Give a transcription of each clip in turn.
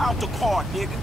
Out the car, nigga.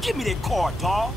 Give me that car, dawg.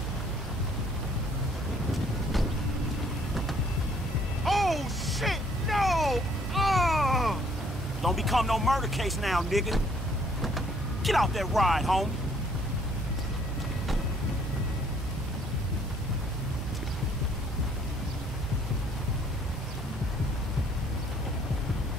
Don't become no murder case now, nigga. Get out that ride, homie.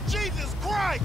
Jesus Christ!